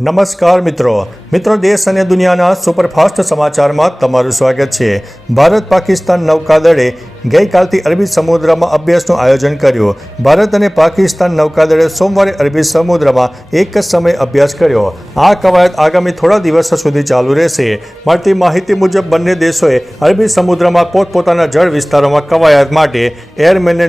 નમસ્કાર મિત્રો. મિત્રો દેશ અને દુનિયાના સુપરફાસ્ટ સમાચારમાં તમારું સ્વાગત છે. ભારત પાકિસ્તાન નૌકાદળે ગઈકાલથી અરબી સમુદ્રમાં અભ્યાસનું આયોજન કર્યું. ભારત અને પાકિસ્તાન નૌકાદળે સોમવારે અરબી સમુદ્રમાં એક જ સમયે અભ્યાસ કર્યો. આ કવાયત આગામી થોડા દિવસો સુધી ચાલુ રહેશે. મળતી માહિતી મુજબ, બંને દેશોએ અરબી સમુદ્રમાં પોતપોતાના જળ વિસ્તારોમાં કવાયત માટે એરમેનને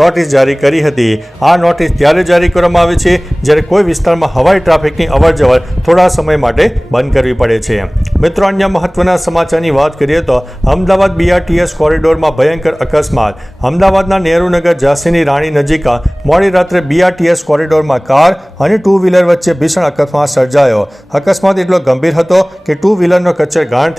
નોટિસ જારી કરી હતી. આ નોટિસ ત્યારે જારી કરવામાં આવે છે, જ્યારે કોઈ વિસ્તારમાં હવાઈ ટ્રાફિકની અવરજવર થોડા સમય માટે બંધ કરવી પડે છે. મિત્રો, અન્ય મહત્વના સમાચારની વાત કરીએ તો અમદાવાદ બીઆરટીએસ કોરિડોરમાં ભયંકર અકસ્માત. અમદાવાદના નહેરુનગર ઝાંસીની રાણી નજીક મોડી રાત્રે બીઆરટીએસ કોરિડોરમાં કાર અને ટુ વ્હીલર વચ્ચે ભીષણ અકસ્માત સર્જાયો. અકસ્માત એટલો ગંભીર હતો કે ટુ વ્હીલરનો કચ્છર ગાણ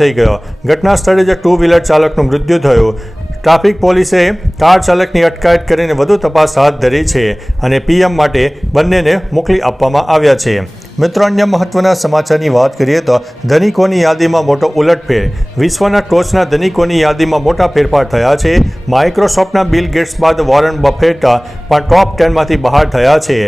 થઈ ગયો. ઘટના સ્થળે જ ટુ વ્હીલર ચાલકનું મૃત્યુ થયું. ટ્રાફિક પોલીસે કાર ચાલકની અટકાયત કરીને વધુ તપાસ હાથ ધરી છે અને પીએમ માટે બંનેને મોકલી આપવામાં આવ્યા છે. મિત્રો, અન્ય મહત્વના સમાચારની વાત કરીએ તો ધનિકોની યાદીમાં મોટો ઉલટફેર. વિશ્વના ટોચના ધનિકોની યાદીમાં મોટા ફેરફાર થયા છે. માઇક્રોસોફ્ટના બિલ ગેટ્સ બાદ વોરન બફેટ પણ ટોપ ટેનમાંથી બહાર થયા છે.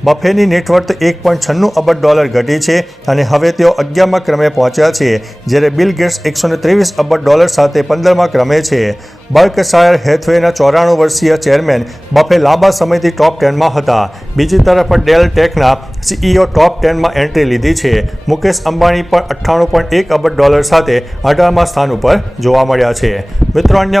બફેની નેટવર્થ એક પોઈન્ટ છન્નું અબજ ડોલર ઘટી છે અને હવે તેઓ અગિયારમા ક્રમે પહોંચ્યા છે, જ્યારે બિલ ગેટ્સ એકસો ત્રેવીસ અબજ ડોલર સાથે પંદરમા ક્રમે છે. બર્કશાયર હેથવેના ચોરાણું વર્ષીય ચેરમેન બફે લાંબા સમયથી ટોપ ટેનમાં હતા. બીજી તરફ ડેલ ટેકના સીઈઓ ટોપ ટેનમાં એન્ટ્રી લીધી છે. મુકેશ અંબાણી પણ અઠ્ઠાણું પોઈન્ટ એક અબજ ડોલર સાથે અઢારમા સ્થાન ઉપર જોવા મળ્યા છે. મિત્રો, અન્ય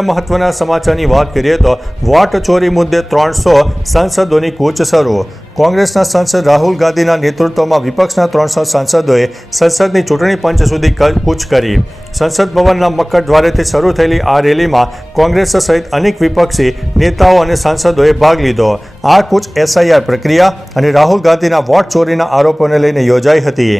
મહત્વના સમાચારની વાત કરીએ તો વોટ ચોરી મુદ્દે ત્રણસો સાંસદોની કૂચ શરૂ. કોંગ્રેસના સાંસદ રાહુલ ગાંધીના નેતૃત્વમાં વિપક્ષના ત્રણસો સાંસદોએ સંસદની ચૂંટણી પંચ સુધી કૂચ કરી. સંસદ ભવનના મકર દ્વારેથી શરૂ થયેલી આ રેલીમાં કોંગ્રેસ સહિત અનેક વિપક્ષી નેતાઓ અને સાંસદોએ ભાગ લીધો. આ કૂચ એસઆઈઆર પ્રક્રિયા અને રાહુલ ગાંધીના વોટ ચોરીના આરોપોને લઈને યોજાઈ હતી.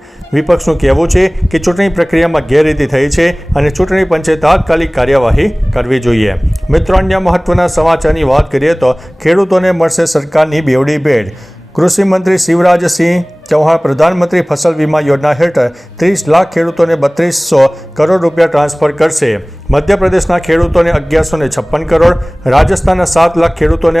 વિપક્ષનું કહેવું છે કે ચૂંટણી પ્રક્રિયામાં ગેરરીતિ થઈ છે અને ચૂંટણી પંચે તાત્કાલિક કાર્યવાહી કરવી જોઈએ. મિત્રો, અન્ય મહત્વના સમાચારની વાત કરીએ તો ખેડૂતોને મળશે સરકારની બેવડી ભેટ. કૃષિ મંત્રી શિવરાજસિંહ ચૌહાણ પ્રધાનમંત્રી ફસલ વીમા યોજના હેઠળ ત્રીસ લાખ ખેડૂતોને બત્રીસો કરોડ રૂપિયા ટ્રાન્સફર કરશે. મધ્યપ્રદેશના ખેડૂતોને અગિયારસો ને છપ્પન કરોડ, રાજસ્થાનના સાત લાખ ખેડૂતોને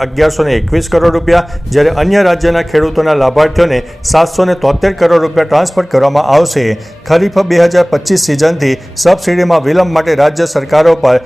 અગિયારસો ને એકવીસ કરોડ રૂપિયા, જ્યારે અન્ય રાજ્યના ખેડૂતોના લાભાર્થીઓને સાતસો ને તોતેર કરોડ રૂપિયા ટ્રાન્સફર કરવામાં આવશે. ખરીફ બે હજાર પચીસ સિઝનથી સબસિડીમાં વિલંબ માટે રાજ્ય સરકારો પર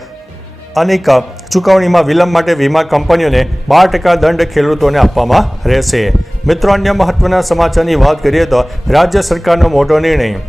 અનેક ચૂકવણીમાં વિલંબ માટે વીમા કંપનીઓને બાર ટકા દંડ ખેડૂતોને આપવામાં રહેશે. મિત્રો, અન્ય મહત્વના સમાચારની વાત કરીએ તો રાજ્ય સરકારનો મોટો નિર્ણય.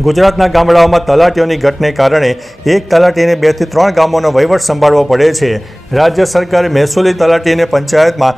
ગુજરાતના ગામડાઓમાં તલાટીઓની ઘટને કારણે એક તલાટીને બેથી ત્રણ ગામોનો વહીવટ સંભાળવો પડે છે. રાજ્ય સરકારે મહેસૂલી તલાટીને પંચાયતમાં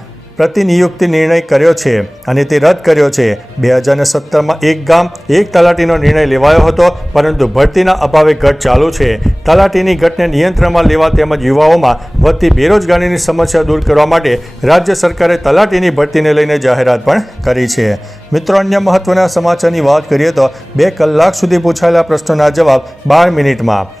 પ્રતિનિયુક્તિ નિર્ણય કર્યો છે અને તે રદ કર્યો છે. બે હજારને સત્તરમાં એક ગામ એક તલાટીનો નિર્ણય લેવાયો હતો, પરંતુ ભરતીના અભાવે ઘટ ચાલુ છે. તલાટીની ઘટને નિયંત્રણમાં લેવા તેમજ યુવાઓમાં વધતી બેરોજગારીની સમસ્યા દૂર કરવા માટે રાજ્ય સરકારે તલાટીની ભરતીને લઈને જાહેરાત પણ કરી છે. મિત્રો, અન્ય મહત્વના સમાચારની વાત કરીએ તો બે કલાક સુધી પૂછાયેલા પ્રશ્નોના જવાબ બાર મિનિટમાં.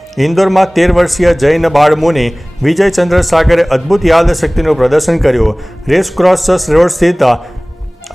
ઇન્દોરમાં તેર વર્ષીય જૈન બાળમુનિ વિજયચંદ્ર સાગરે અદ્ભુત યાદશક્તિનું પ્રદર્શન કર્યું. રેસ ક્રોસ રોડ સ્થિત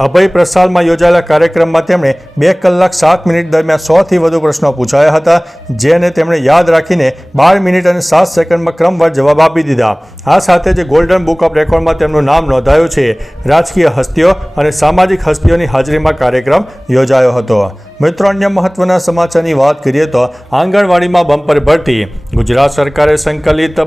અભય પ્રસાદમાં યોજાયેલા કાર્યક્રમમાં તેમણે બે કલાક સાત મિનિટ દરમિયાન સોથી વધુ પ્રશ્નો પૂછાયા હતા, જેને તેમણે યાદ રાખીને બાર મિનિટ અને સાત સેકન્ડમાં ક્રમવાર જવાબ આપી દીધા. આ સાથે જ ગોલ્ડન બુક ઓફ રેકોર્ડમાં તેમનું નામ નોંધાયું છે. રાજકીય હસ્તીઓ અને સામાજિક હસ્તીઓની હાજરીમાં કાર્યક્રમ યોજાયો હતો. મિત્રો, અન્ય મહત્વના સમાચારની વાત કરીએ તો આંગણવાડીમાં બમ્પર ભરતી. ગુજરાત સરકારે સંકલિત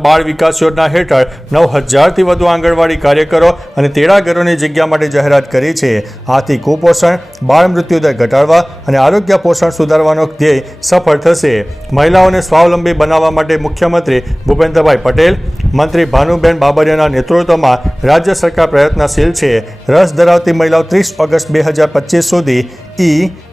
બાળ વિકાસ યોજના હેઠળ નવ હજારથી વધુ આંગણવાડી કાર્યકરો અને તેડાગરોની જગ્યા માટે જાહેરાત કરી છે. આથી કુપોષણ, બાળ મૃત્યુદર ઘટાડવા અને આરોગ્ય પોષણ સુધારવાનો ધ્યેય સફળ થશે. મહિલાઓને સ્વાવલંબી બનાવવા માટે મુખ્યમંત્રી ભૂપેન્દ્રભાઈ પટેલ, મંત્રી ભાનુબેન બાબરિયાના નેતૃત્વમાં રાજ્ય સરકાર પ્રયત્નશીલ છે. રસ ધરાવતી મહિલાઓ ત્રીસ ઓગસ્ટ બે હજાર પચીસ સુધી ઈ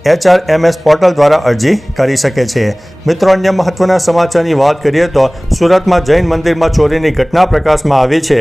એચઆરએમએસ પોર્ટલ દ્વારા અરજી કરી શકે છે. મિત્રો, અન્ય મહત્વના સમાચારની વાત કરીએ તો સુરતમાં જૈન મંદિરમાં ચોરીની ઘટના પ્રકાશમાં આવી છે.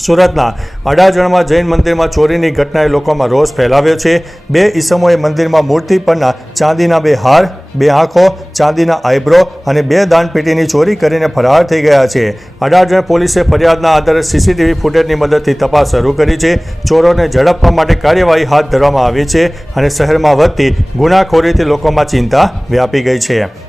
સુરતના અડાજણમાં જૈન મંદિરમાં ચોરીની ઘટનાએ લોકોમાં રોષ ફેલાવ્યો છે. બે ઈસમોએ મંદિરમાં મૂર્તિ પરના ચાંદીના બે હાર, બે આંખો, ચાંદીના આઈબ્રો અને બે દાનપેટીની ચોરી કરીને ફરાર થઈ ગયા છે. અડાજણ પોલીસે ફરિયાદના આધારે સીસીટીવી ફૂટેજની મદદથી તપાસ શરૂ કરી છે. ચોરોને ઝડપવા માટે કાર્યવાહી હાથ ધરવામાં આવી છે અને શહેરમાં વધતી ગુનાખોરીથી લોકોમાં ચિંતા વ્યાપી ગઈ છે.